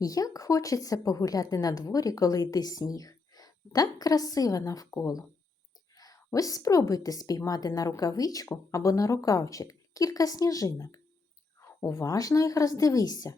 Як хочеться погуляти на дворі, коли йде сніг. Так красиво навколо. Ось спробуйте спіймати на рукавичку або на рукавчик кілька сніжинок. Уважно їх роздивися.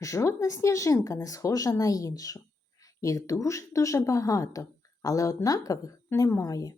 Жодна сніжинка не схожа на іншу. Їх дуже-дуже багато, але однакових немає.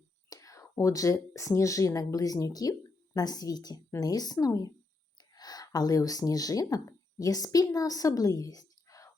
Отже, сніжинок-близнюків на світі не існує. Але у сніжинок є спільна особливість.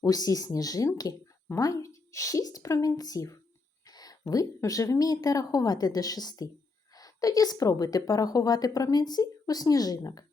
Усі сніжинки мають шість промінців. Ви вже вмієте рахувати до шести. Тоді спробуйте порахувати промінці у сніжинок.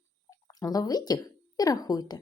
Ловіть їх і рахуйте.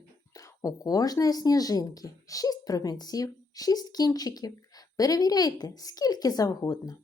У кожної сніжинки шість промінців, шість кінчиків. Перевіряйте скільки завгодно.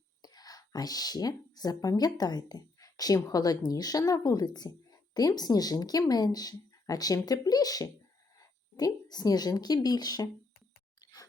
А ще запам'ятайте, чим холодніше на вулиці, тим сніжинки менше, а чим тепліше, тим сніжинки більше.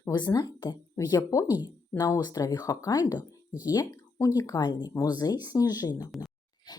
Ви знаєте, в Японії на острові Хоккайдо є унікальний музей сніжинок.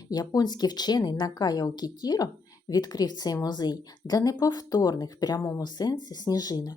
Японський вчений Накая Окітіро відкрив цей музей для неповторних в прямому сенсі сніжинок.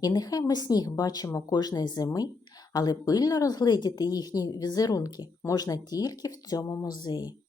І нехай ми сніг бачимо кожної зими, але пильно розгледіти їхні візерунки можна тільки в цьому музеї.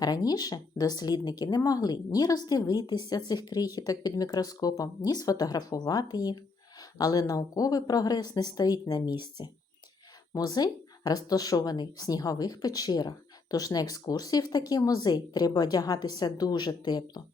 Раніше дослідники не могли ні роздивитися цих крихіток під мікроскопом, ні сфотографувати їх, але науковий прогрес не стоїть на місці. Музей розташований в снігових печерах, тож на екскурсії в такий музей треба одягатися дуже тепло.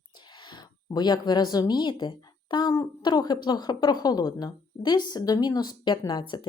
Бо, як ви розумієте, там трохи прохолодно, десь до мінус 15.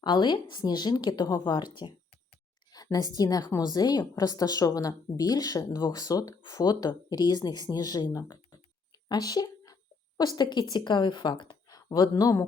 Але сніжинки того варті. На стінах музею розташовано більше 200 фото різних сніжинок. А ще ось такий цікавий факт: в одному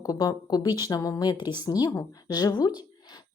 кубичному метрі снігу живуть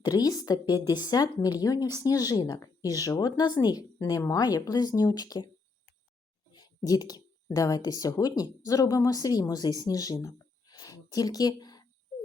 350 мільйонів сніжинок, і жодна з них не має близнючки. Дітки, давайте сьогодні зробимо свій музей сніжинок. Тільки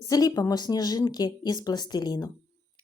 зліпимо сніжинки із пластиліну.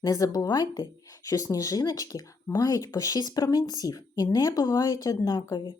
Не забувайте, що сніжиночки мають по 6 променців і не бувають однакові.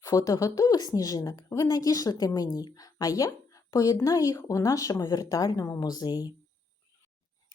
Фото готових сніжинок ви надішлете мені, а я поєднаю їх у нашому віртуальному музеї.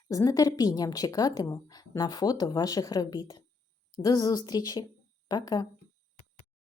З нетерпінням чекатиму на фото ваших робіт. До зустрічі! Пока!